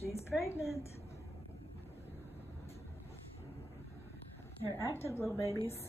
She's pregnant. They're active little babies.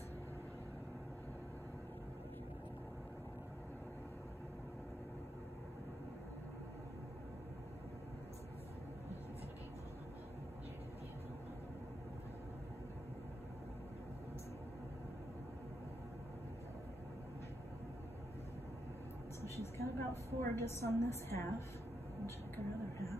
So she's got about four just on this half. I'll check her other half.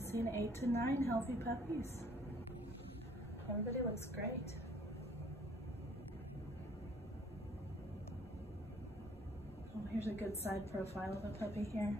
I'm seeing eight to nine healthy puppies. Everybody looks great. Oh, here's a good side profile of a puppy here.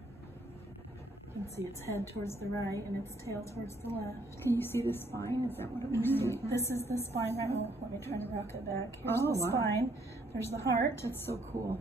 You can see its head towards the right and its tail towards the left. Can you see the spine? Is that what it was Mm -hmm. This is the spine right now. Let me try to rock it back. Here's Oh, the wow. spine. There's the heart. That's so cool.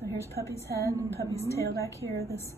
So here's puppy's head and puppy's Mhm. tail back here. This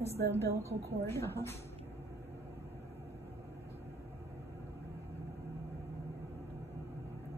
is the umbilical cord. Uh-huh.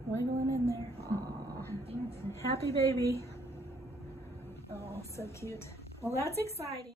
Wiggling in there. Aw. Happy baby. Oh, so cute. Well, that's exciting.